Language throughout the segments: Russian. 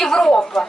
Европа.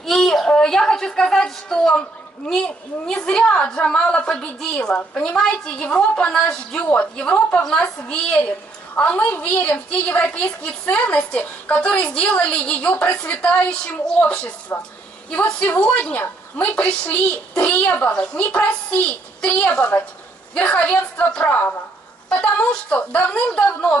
И э, я хочу сказать, что не, не зря Джамала победила. Понимаете, Европа нас ждет, Европа в нас верит. А мы верим в те европейские ценности, которые сделали ее процветающим обществом. И вот сегодня мы пришли требовать, не просить, требовать верховенства права. Потому что давным-давно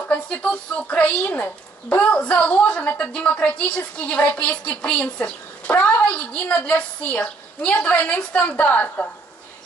в Конституцию Украины был заложен этот демократический европейский принцип. Право едино для всех, нет двойным стандартов.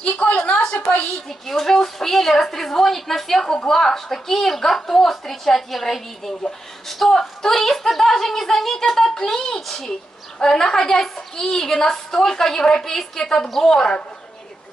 И коль наши политики уже успели растрезвонить на всех углах, что Киев готов встречать Евровидение, что туристы даже не заметят отличий, э, находясь в Киеве, настолько европейский этот город.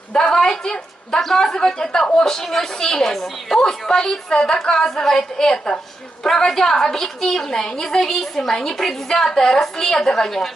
Давайте доказывать это общими усилиями. Пусть полиция доказывает это, проводя объективное, независимое, непредвзятое расследование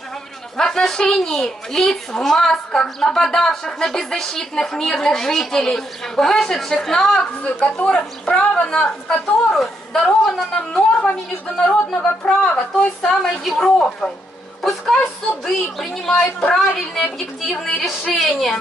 в отношении лиц в масках, нападавших на беззащитных мирных жителей, вышедших на акцию, который, право на которую даровано нам нормами международного права, той самой Европой. Пускай суды принимают правильные объективные решения,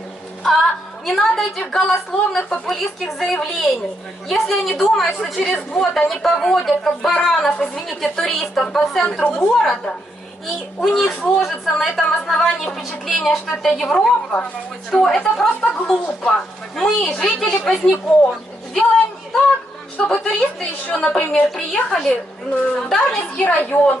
а не надо этих голословных популистских заявлений. Если они думают, что через год они поводят, как баранов, извините, туристов по центру города, и у них сложится на этом основании впечатление, что это Европа, то это просто глупо. Мы, жители Поздняков, сделаем так, чтобы туристы еще, например, приехали в Дарницкий район,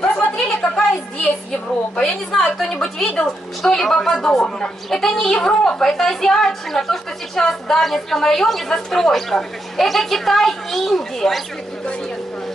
посмотрели, какая здесь Европа. Я не знаю, кто-нибудь видел что-либо подобное. Это не Европа, это азиатчина, то, что сейчас в Дарницком районе застройка. Это Китай, Индия.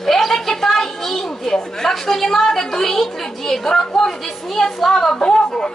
Это Китай, Индия. Так что не надо дурить людей, дураков здесь нет, слава Богу.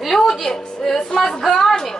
Люди э, с мозгами,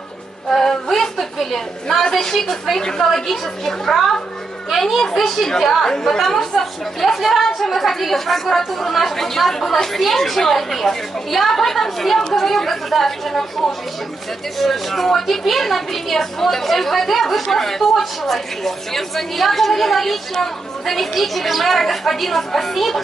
выступили на защиту своих экологических прав, и они их защитят, потому что если раньше мы ходили в прокуратуру, наш, у нас было 7 человек, я об этом всем говорю государственным служащим, э, что теперь, например, под МВД вышло 100 человек. Я говорила лично заместителю мэра господину Спасибко,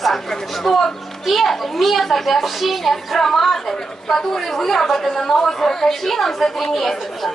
что те методы общения с громадами, которые выработаны на озеро Качином за три месяца,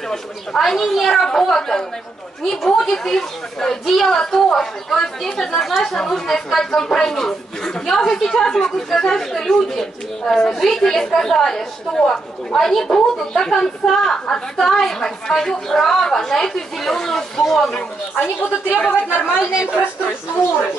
они не работают. Не будет их э, дела тоже. То есть здесь однозначно нужно искать компромисс. Я уже сейчас могу сказать, что люди, э, жители сказали, что они будут до конца отстаивать свое право на эту зеленую зону. Они будут требовать нормальной инфраструктуры.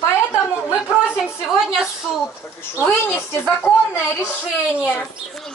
Поэтому мы просим сегодня суд вынести законное решение,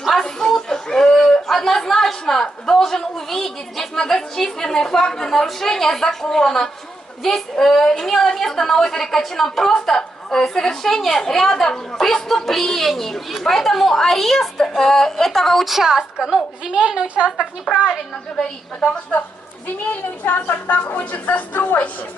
а суд э, однозначно должен увидеть здесь многочисленные факты нарушения закона. Здесь э, имело место на озере Качином просто э, совершение ряда преступлений. Поэтому арест э, этого участка, ну, земельный участок неправильно говорить, потому что земельный участок там хочет застройщик.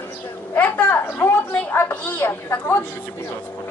Это водный объект. Так вот,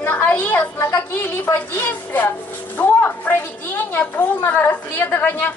на арест, на какие-либо действия до проведения полного расследования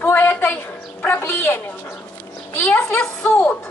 по этой проблеме. Если суд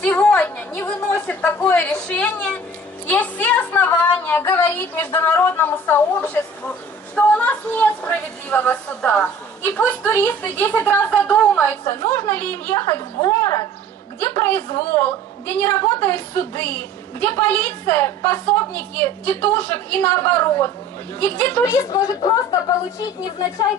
сегодня не выносит такое решение, есть все основания говорить международному сообществу, что у нас нет справедливого суда. И пусть туристы 10 раз задумаются, нужно ли им ехать в город, где произвол, где не работают суды, где полиция, пособники тетушек и наоборот. И где турист может просто получить невзначай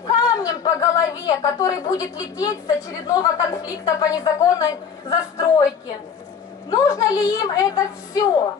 камнем по голове, который будет лететь с очередного конфликта по незаконной застройке. Нужно ли им это все?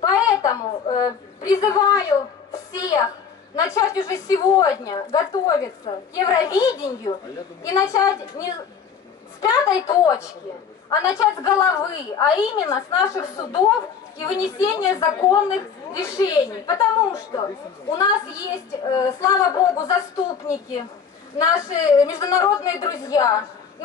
Поэтому э, призываю всех начать уже сегодня готовиться к Евровидению и начать не с пятой точки, а начать с головы, а именно с наших судов и вынесения законных решений. Потому что у нас есть, э, слава Богу, заступники, наши международные друзья. И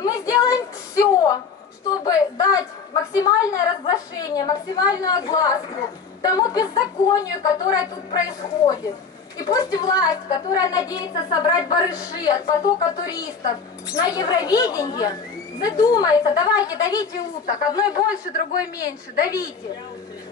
мы сделаем все, чтобы дать максимальное разглашение, максимальную огласку тому беззаконию, которое тут происходит. И пусть власть, которая надеется собрать барыши от потока туристов на Евровидение, задумается, давайте, давите уток, одной больше, другой меньше, давите.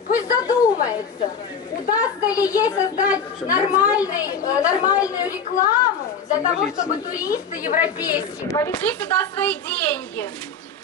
пусть задумается, удастся ли ей создать нормальный, э, нормальную рекламу для того, чтобы туристы европейские повезли сюда свои деньги.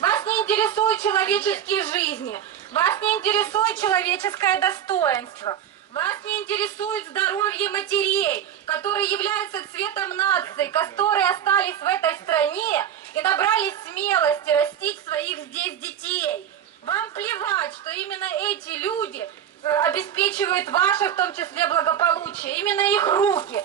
Вас не интересуют человеческие жизни, вас не интересует человеческое достоинство, вас не интересует здоровье матерей, которые являются цветом нации, которые остались в этой стране и набрались смелости растить своих здесь детей. Вам плевать, что именно эти люди э, обеспечивают ваше, в том числе, благополучие. Именно их руки,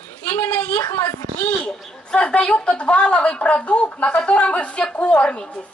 именно их мозги создают тот валовый продукт, на котором вы все кормитесь.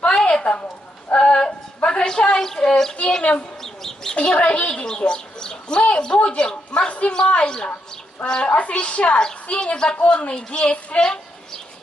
Поэтому, э, возвращаясь э, к теме Евровидения, мы будем максимально э, освещать все незаконные действия.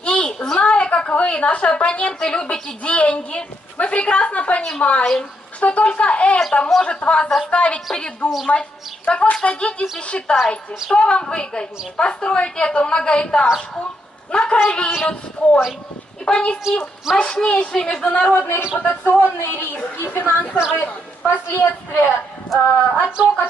И зная, как вы, наши оппоненты, любите деньги, мы прекрасно понимаем, что только это может вас заставить передумать. Так вот, садитесь и считайте, что вам выгоднее. Построить эту многоэтажку на крови людской и понести мощнейшие международные репутационные риски и финансовые последствия оттока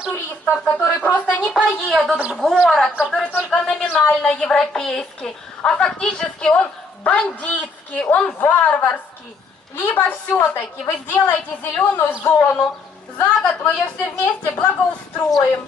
туристов, которые просто не поедут в город, который только номинально европейский, а фактически он бандитский, он варварский. Либо все-таки вы сделаете зеленую зону, за год мы ее все вместе благоустроим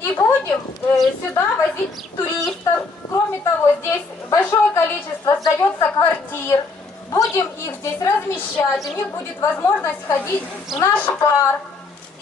и будем э, сюда возить туристов. Кроме того, здесь большое количество сдается квартир. Будем их здесь размещать, у них будет возможность ходить в наш парк.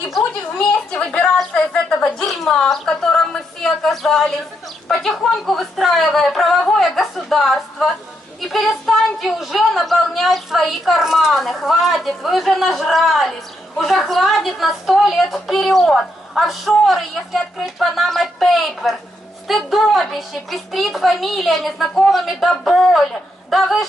И будем вместе выбираться из этого дерьма, в котором мы все оказались, потихоньку выстраивая правовое государство. И перестаньте уже наполнять свои карманы. Хватит, вы уже нажрались. Уже хватит на сто лет вперед. Офшоры, если открыть Panama Papers, стыдобище, пестрит фамилиями, знакомыми до боли. Да вы ж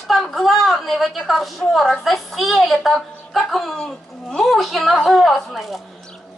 там главные в этих офшорах, засели там, как мухи навозные.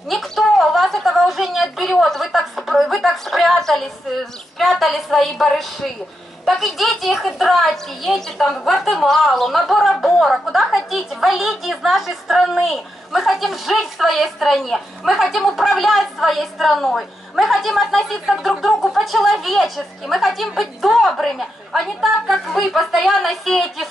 Никто у вас этого уже не отберет. Вы так, вы так спрятались, э, спрятали свои барыши. Так идите их и драйте, едьте там в Гватемалу, на Бора-Бора, куда хотите, валите из нашей страны. Мы хотим жить в своей стране, мы хотим управлять своей страной, мы хотим относиться друг к другу по-человечески, мы хотим быть добрыми, а не так, как вы постоянно сеете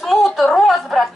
смуту, разбрат,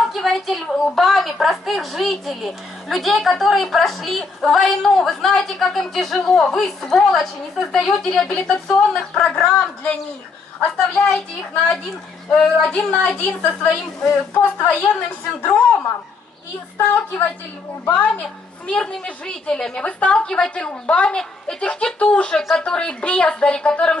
сталкиваете лбами простых жителей, людей, которые прошли войну. Вы знаете, как им тяжело. Вы, сволочи, не создаете реабилитационных программ для них. Оставляете их на один, э, один на один со своим э, поствоенным синдромом и сталкиваете лбами с мирными жителями. Вы сталкиваете лбами этих тетушек, которые бездари, которым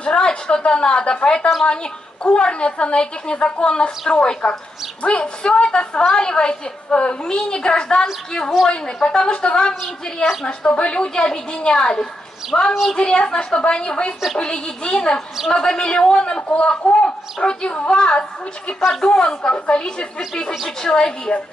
жрать что-то надо, поэтому они кормятся на этих незаконных стройках. Вы все это сваливаете э, в мини-гражданские войны, потому что вам не интересно, чтобы люди объединялись. Вам не интересно, чтобы они выступили единым многомиллионным кулаком против вас, кучки подонков в количестве тысячи человек.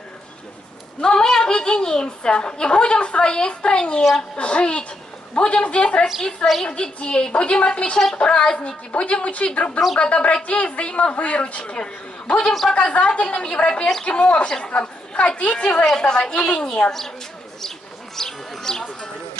Но мы объединимся и будем в своей стране жить. Будем здесь растить своих детей, будем отмечать праздники, будем учить друг друга доброте и взаимовыручке. Будем показательным европейским обществом. Хотите вы этого или нет?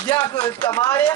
Дякую, Тамарі.